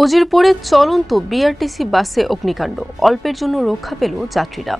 উজিরপুরে চলন্ত বিআরটিসি বাসে অগ্নিকাণ্ড। অল্পের জন্য রক্ষা পেল যাত্রীরা।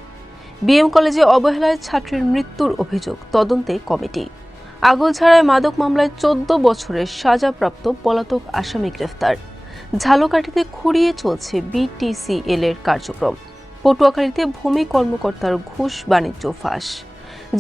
বিএম কলেজে অবহেলায় ছাত্রীর মৃত্যুর অভিযোগ, তদন্তে কমিটি। আগলছাড়ায় মাদক মামলায় চোদ্দ বছরের সাজাপ্রাপ্ত পলাতক আসামি গ্রেফতার। ঝালকাঠিতে খুঁড়িয়ে চলছে বিটিসিএল এর কার্যক্রম। পটুয়াখালীতে ভূমি কর্মকর্তার ঘুষ, বাণিজ্য ফাঁস।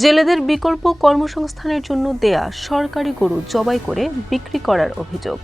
জেলেদের বিকল্প কর্মসংস্থানের জন্য দেয়া সরকারি গরু জবাই করে বিক্রি করার অভিযোগ।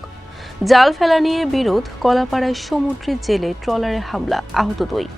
জাল ফেলা নিয়ে বিরোধ, কলাপাড়ায় সমুদ্রের জেলে ট্রলারে হামলা, আহত দুই।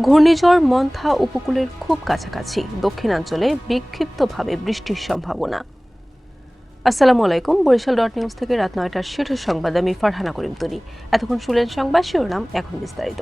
ঘূর্ণিঝড় মন্থা উপকূলের খুব কাছাকাছি। দক্ষিণাঞ্চলে বিক্ষিপ্তভাবে বৃষ্টির সম্ভাবনা। আসসালামু আলাইকুম, বরিশাল ডট নিউজ থেকে রাত নয়টার শীর্ষ সংবাদ আমি ফারহানা করিম তুলি। এতক্ষণ শুনলেন সংবাদ শিরোনাম এখন বিস্তারিত।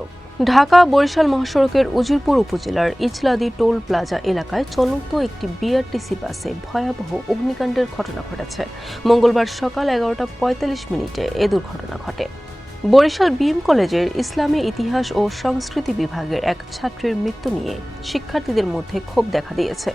ঢাকা, বরিশাল মহাসড়কের উজিরপুর উপজেলার ইচলাদি টোল প্লাজা এলাকায় চলন্ত একটি বিআরটিসি বাসে ভয়াবহ অগ্নিকাণ্ডের ঘটনা ঘটেছে। মঙ্গলবার সকাল এগারোটা পঁয়তাল্লিশ মিনিটে এ দুর্ঘটনা ঘটে। বরিশাল বিএম কলেজের ইসলামী ইতিহাস ও সংস্কৃতি বিভাগের এক ছাত্রীর মৃত্যু নিয়ে শিক্ষার্থীদের মধ্যে ক্ষোভ দেখা দিয়েছে।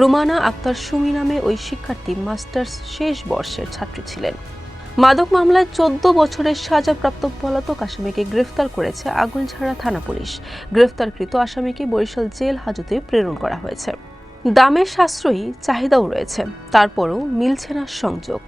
রুমানা আক্তার সুমি নামে ওই শিক্ষার্থী মাস্টার্স শেষ বর্ষের ছাত্রী ছিলেন। মাদক মামলায় চোদ্দ বছরের সাজাপ্রাপ্ত পলাতক আসামিকে গ্রেফতার করেছে আগুনঝাড়া থানা পুলিশ। গ্রেফতারকৃত আসামিকে বরিশাল জেল হাজতে প্রেরণ করা হয়েছে। দামের সাশ্রয়ী চাহিদাও রয়েছে। তারপরও মিলছে না সংযোগ।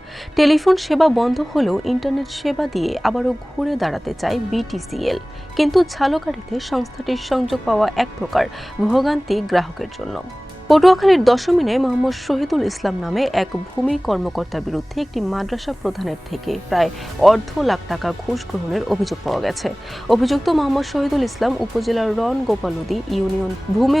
টেলিফোন সেবা বন্ধ হলেও ইন্টারনেট সেবা দিয়ে আবারও ঘুরে দাঁড়াতে চায় বিটিসিএল। কিন্তু ঝালকাঠিতে সংস্থাটির সংযোগ পাওয়া এক প্রকার ভোগান্তি গ্রাহকের জন্য। পটুয়াখালীর দশমিনে মোহাম্মদ শহীদুল ইসলাম নামে এক ভূমি কর্মকর্তার বিরুদ্ধে একটি মাদ্রাসা প্রধানের থেকে প্রায় অর্ধ লাখ টাকা ঘুষ গ্রহণের অভিযোগ পাওয়া গেছে। অভিযুক্ত মোহাম্মদ শহীদুল ইসলাম উপজেলার রন গোপালদি ইউনিয়ন ভূমি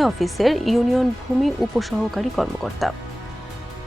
অফিসের ইউনিয়ন ভূমি উপসহকারী কর্মকর্তা।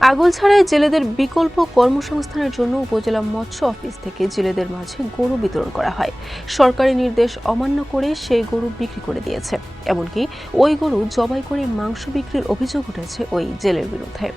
আগলছাড়ায় জেলেদের বিকল্প কর্মসংস্থানের জন্য উপজেলা মৎস্য অফিস থেকে জেলেদের মাঝে গরু বিতরণ করা হয়। সরকারি নির্দেশ অমান্য করে সেই গরু বিক্রি করে দিয়েছে। এমনকি ওই গরু জবাই করে মাংস বিক্রির অভিযোগ উঠেছে ওই জেলের বিরুদ্ধে।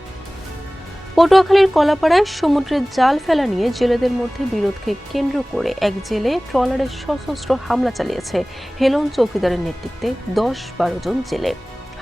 পটুয়াখালীর কলাপাড়ায় সমুদ্রে জাল ফেলা নিয়ে জেলেদের মধ্যে বিরোধকে কেন্দ্র করে এক জেলে ট্রলারে সশস্ত্র হামলা চালিয়েছে হেলন চৌকিদারের নেতৃত্বে দশ বারো জন জেলে।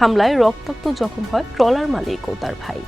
হামলায় রক্তাক্ত জখম হয় ট্রলার মালিক ও তার ভাই।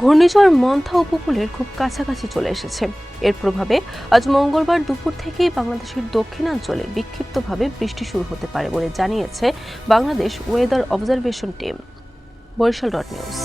ঘূর্ণিঝড় মন্থা উপকূলের খুব কাছাকাছি চলে এসেছে। এর প্রভাবে আজ মঙ্গলবার দুপুর থেকেই বাংলাদেশের দক্ষিণাঞ্চলে বিক্ষিপ্তভাবে বৃষ্টি শুরু হতে পারে বলে জানিয়েছে Bangladesh weather observation team Barishal dot news.